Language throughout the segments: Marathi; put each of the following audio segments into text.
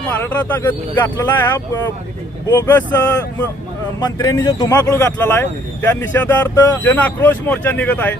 महाराष्ट्रात घातलेला आहे. हा बोगस मंत्र्यांनी जो धुमाकूळ घातलेला आहे त्या निषेधार्थ जन आक्रोश मोर्चा निघत आहे.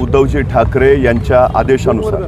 उद्धवजी ठाकरे यांच्या आदेशानुसार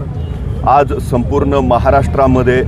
आज संपूर्ण महाराष्ट्रामध्ये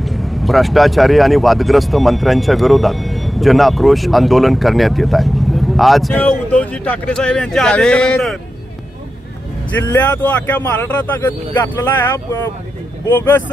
भ्रष्टाचारी आणि वादग्रस्त मंत्र्यांच्या विरोधात जनआक्रोश आंदोलन करण्यात येत आहे. आज उद्धवजी ठाकरे साहेब यांच्या आदेशानंतर जिल्ह्यात व अख्ख्या महाराष्ट्रात घातलेला आहे. हा बोगस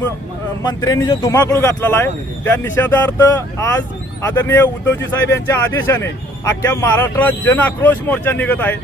म- मंत्र्यांनी जो धुमाकूळ घातलेला आहे त्या निषेधार्थ आज आदरणीय उद्धवजी साहेब यांच्या आदेशाने अख्ख्या महाराष्ट्रात जन आक्रोश मोर्चा निघत आहे.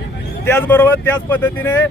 त्याचबरोबर त्याच पद्धतीने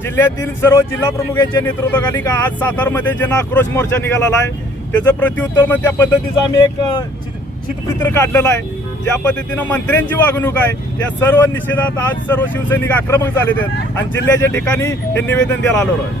जिल्ह्यातील सर्व जिल्हा प्रमुख यांच्या नेतृत्वाखाली का आज सातारमध्ये जन आक्रोश मोर्चा निघालेला आहे. त्याचं प्रत्युत्तर मग त्या पद्धतीचं आम्ही एक अ, चि- काढलेलं आहे. ज्या पद्धतीनं मंत्र्यांची वागणूक आहे त्या सर्व निषेधात आज सर्व शिवसैनिक आक्रमक झालेत. आहेत आणि जिल्ह्याच्या ठिकाणी हे निवेदन द्यायला आलो आहे